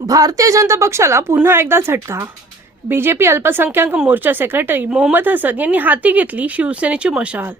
भारतीय जनता पक्षाला पुन्हा एकदा झटका. बीजेपी अल्पसंख्याक मोर्चा सेक्रेटरी मोहम्मद हसन यांनी हाती घेतली शिवसेनेची मशाल.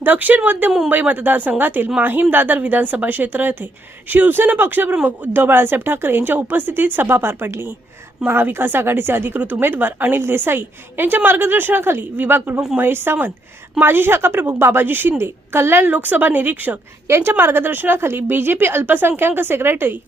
दक्षिण मध्य मुंबई मतदारसंघातील माहीम दादर विधानसभा क्षेत्र येथे शिवसेना पक्षप्रमुख उद्धव बाळासाहेब ठाकरे यांच्या उपस्थितीत सभा पार पडली. महाविकास आघाडीचे अधिकृत उमेदवार अनिल देसाई यांच्या मार्गदर्शनाखाली विभाग प्रमुख महेश सावंत माजी शाखा प्रमुख बाबाजी शिंदे कल्याण लोकसभा निरीक्षक यांच्या मार्गदर्शनाखाली बीजेपी अल्पसंख्याक सेक्रेटरी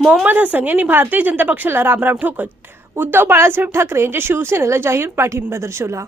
मोहम्मद हसन यांनी भारतीय जनता पक्षाला रामराम ठोकत उद्धव बाळासाहेब ठाकरे यांच्या शिवसेनेला जाहीर पाठिंबा दर्शवला.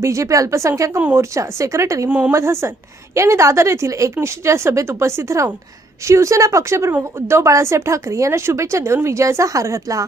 बीजेपी अल्पसंख्याक मोर्चा सेक्रेटरी मोहम्मद हसन यांनी दादर येथील एकनिष्ठच्या सभेत उपस्थित राहून शिवसेना पक्षप्रमुख उद्धव बाळासाहेब ठाकरे यांना शुभेच्छा देऊन विजयाचा हार घातला.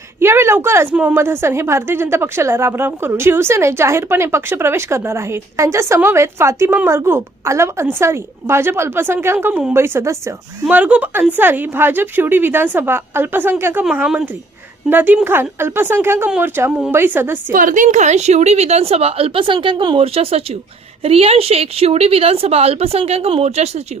यावेळी लवकरच मोहम्मद हसन हे भारतीय जनता पक्षाला रामराम करून शिवसेनेत जाहीरपणे पक्षप्रवेश करणार आहेत. त्यांच्या समवेत फातिमा मरगूब अलम अन्सारी भाजप अल्पसंख्याक मुंबई सदस्य मरगूब अन्सारी भाजप शिवडी विधानसभा अल्पसंख्याक महामंत्री नदीम खान अल्पसंख्याक मोर्चा मुंबई सदस्य. फरदीन खान शिवडी विधानसभा अल्पसंख्याक मोर्चा सचिव. रियान शेख शिवडी विधानसभा अल्पसंख्याक मोर्चा सचिव.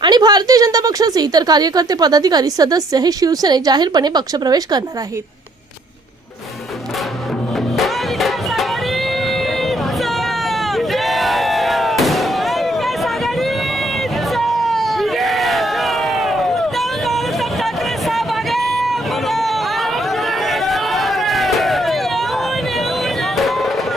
आणि भारतीय जनता पक्षाचे इतर कार्यकर्ते पदाधिकारी सदस्य हे शिवसेने जाहीरपणे पक्षप्रवेश करणार आहेत.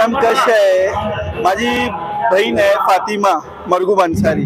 मॅडम कसे आहे? माझी बहीण आहे फातिमा मरगूब अन्सारी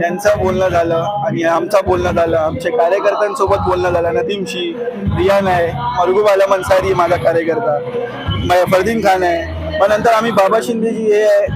त्यांचं बोलणं झालं आणि आमचं बोलणं झालं. आमच्या कार्यकर्त्यांसोबत बोलणं झालं. नदीमशी रियान आहे. मरगूब आलम अन्सारी आहे माझा कार्यकर्ता. माझ्या फरदीन खान आहे. मग नंतर आम्ही बाबा शिंदेजी हे आहे.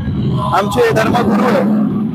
आमचे धर्मगुरू आहे.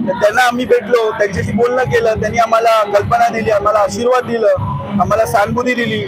तर त्यांना आम्ही भेटलो. त्यांच्याशी बोलणं केलं. त्यांनी आम्हाला कल्पना दिली. आम्हाला आशीर्वाद दिलं. आम्हाला सहानुभूती दिली.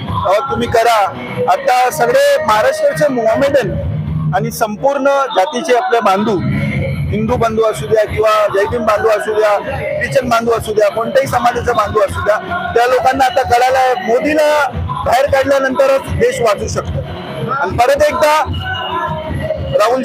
तुम्ही करा. आता सगळे महाराष्ट्राचे मोहमेडन आणि संपूर्ण जातीचे आपले बांधू हिंदू बांधू असू द्या किंवा जैन बांधू असू द्या ख्रिश्चन बांधू असू द्या कोणत्याही समाजाचा बांधू असू द्या त्या लोकांना आता कळायला आहे, मोदीला बाहेर काढल्यानंतरच देश वाचू शकतो. आणि परत एकदा राहुल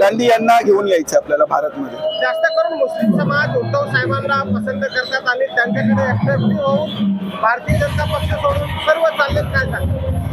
गांधी यांना घेऊन यायचं आपल्याला भारतमध्ये. जास्त करून मुस्लिम समाज उद्धव साहेबांना पसंत करतात आणि त्यांच्याकडे भारतीय जनता पक्ष सोडून सर्व चाललेत काय सांगतात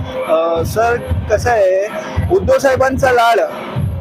सर कसं आहे उद्धव साहेबांचा लाड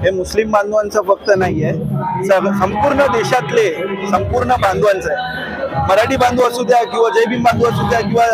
हे मुस्लिम बांधवांचं फक्त नाही आहे संपूर्ण देशातले संपूर्ण बांधवांचं आहे. मराठी बांधव असू द्या किंवा जैबीन बांधव असू द्या किंवा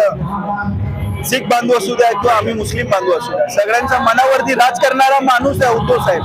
सिख बांधव असू द्या किंवा आम्ही मुस्लिम बांधव असू द्या. सगळ्यांच्या मनावरती राज करणारा माणूस आहे उद्धव साहेब.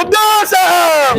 उद्धव साहेब!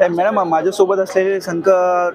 मॅडम माझ्यासोबत असलेले संघ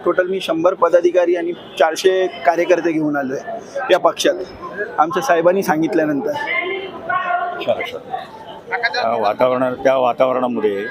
टोटल मी शंभर पदाधिकारी आणि चारशे कार्यकर्ते घेऊन आलो आहे या पक्षात. आमच्या साहेबांनी सांगितल्यानंतर. वातावरण त्या वातावरणात त्या वातावरणामध्ये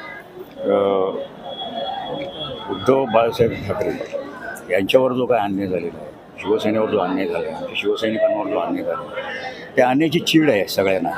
उद्धव बाळासाहेब ठाकरे यांच्यावर जो काय अन्याय झालेला आहे शिवसेनेवर जो अन्याय झाला आहे शिवसैनिकांवर जो अन्याय झाला आहे त्या अन्यायाची चीड आहे सगळ्यांना.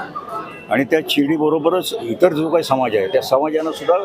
आणि त्या चिडीबरोबरच इतर जो काही समाज आहे त्या समाजानं सुद्धा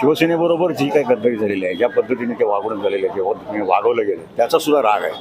शिवसेनेबरोबर जी काही गद्दारी झालेली आहे ज्या पद्धतीने ते वागणूक झालेली आहे किंवा तुम्ही वागवलं गेलं त्याचा सुद्धा राग आहे.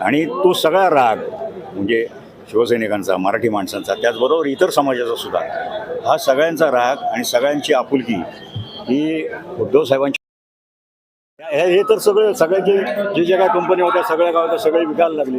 आणि तो सगळा राग म्हणजे शिवसैनिकांचा मराठी माणसांचा त्याचबरोबर इतर समाजाचा सुद्धा हा सगळ्यांचा राग आणि सगळ्यांची आपुलकी ही उद्धव साहेबांची हे हे तर सगळे, सगळ्यांचे जे जे काही कंपनी होत्या, सगळ्या गावात सगळे विकायला लागले.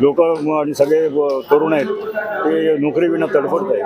लोक सगळे तरुण आहेत, ते नोकरी विना तडफडत आहेत.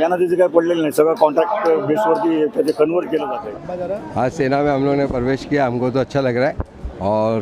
यांना त्याचे काय पडलेलं नाही. सगळं कॉन्ट्रॅक्ट बेसवरती त्याचे कन्वर्ट केलं जातं आहे आज सेना में हम लोगों ने प्रवेश किया. हमको तो अच्छा लग रहा है. और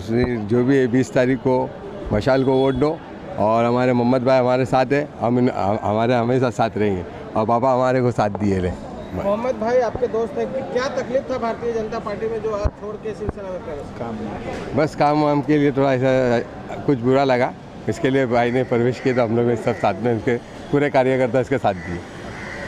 जो भी है, बीस तारीख को मशाल को वोट दो. और हमारे मोहम्मद भाई हमारे साथ है. हम- हमारे हमेशा साथ रहेंगे. और पापा हमारे को साथ दिए रहे. मोहम्मद भाई आपके दोस्त हैं। कि क्या तकलीफ़ था भारतीय जनता पार्टी में जो आज छोड़ के शिवसेना में प्रवेश बस काम वाम के लिए थोड़ा ऐसा कुछ बुरा लगा। इसके लिए भाई ने प्रवेश किया तो हम लोग ने सब साथ में उसके पूरे कार्यकर्ता इसके साथ दिए।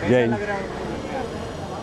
जय हिंद।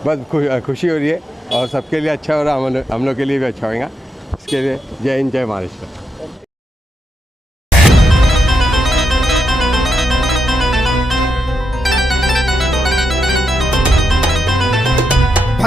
बस खुशी हो रही है और सबके लिए अच्छा हो रहा है। हम लोग के लिए भी अच्छा होगा इसके लिए जय हिंद जय महाराष्ट्र।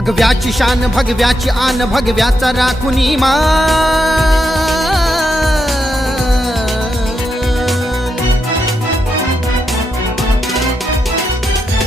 भगव्याची शान भगव्याची आन भगव्याचा राखुनी मा.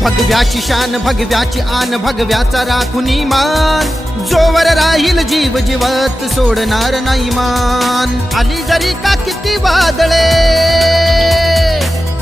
भगव्याची शान भगव्याची आन भगव्याचा राखुनी मान जोवर राहील जीव जीवत सोडणार नाही मान. आली जरी का किती वादळे?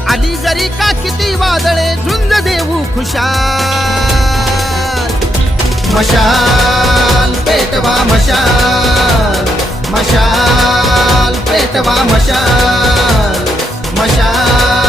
आली जरी का किती वादळे? झुंज देऊ खुशाल. मशाल पेटवा मशाल. मशाल पेटवा मशाल. मशाल.